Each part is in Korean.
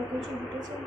먹을 준비해서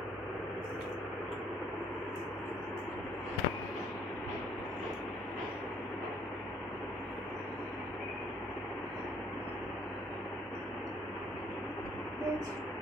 Thank you.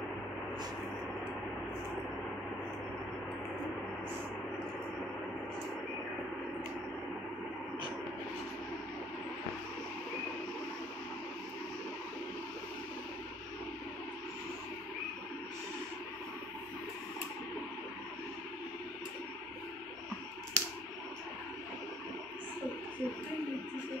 絶対に一致してる。